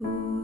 I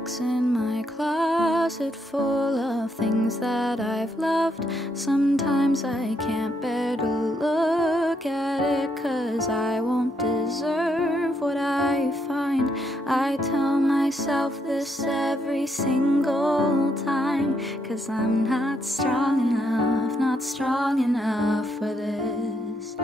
box in my closet full of things that I've loved. Sometimes I can't bear to look at it cause I won't deserve what I find. I tell myself this every single time cause I'm not strong enough, not strong enough for this.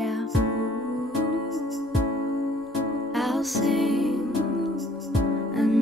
Yeah. I'll sing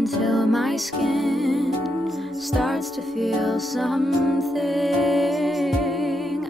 until my skin starts to feel something.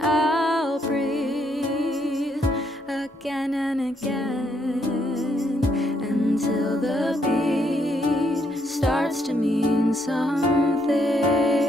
I'll breathe again and again until the beat starts to mean something.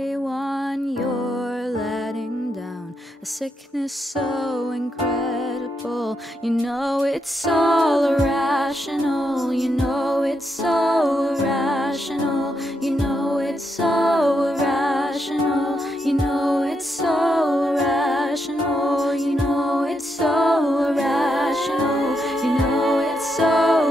Everyone you're letting down. A sickness so incredible. You know it's all irrational. You know it's so irrational. You know it's so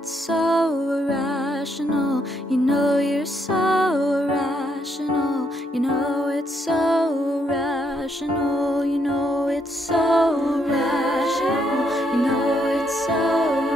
it's so irrational. You know you're so irrational. You know it's so irrational. You know it's so irrational. You know it's so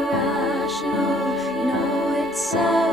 irrational. You know it's so.